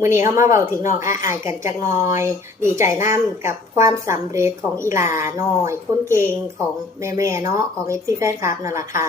มื้อนี้เขามาเว้าถึงน้องอาอายกันจักน่อย ดีใจนํกับความสำเร็จของอีหลาน้อยคนเก่งของแม่ๆเนาะของ FC แฟนคลับนั่นแหละค่ะ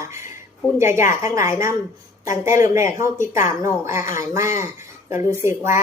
คุณยาๆทั้งหลายนํตั้งแต่เริ่มแรกเฮาติดตามน้องอาอายมากก็รู้สึกว่า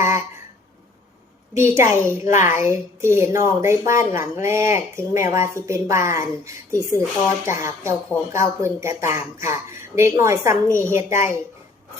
ดีใจหลายที่เห็นน้องได้บ้านหลังแรก ถึงแม้ว่าสิเป็นบ้าน ที่ซื้อต่อจากเจ้าของเก่าเพิ่นก็ตามค่ะ เด็กน้อยซ้ำนี่เฮ็ดได้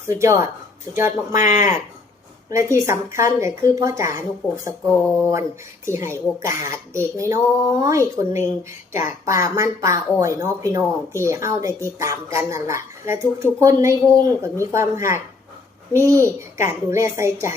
สุดยอด สุดยอดมากๆ และที่สำคัญก็คือพ่อจ๋านุพงศกร ที่ให้โอกาสเด็กน้อยๆคนหนึ่งจากป่ามั่นป่าอ้อยเนาะพี่น้องที่เฮาได้ติดตามกันนั่นแหละและทุกๆคนในวงก็มีความหักมีการดูแลใส่ใจ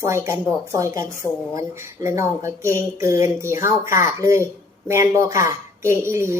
ซอยกันบอกซอยกันสอนและน้องก็เก่งเกินที่เฮาขาดเลย แมนบ่ค่ะ เก่งอีหลี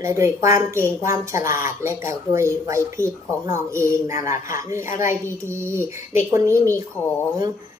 และโดวยความเก่งความฉลาดและก็ด้วยไหวพริบของน้องเองนั่นแหละค่ะมีอะไรดีๆ เด็กคนนี้มีของ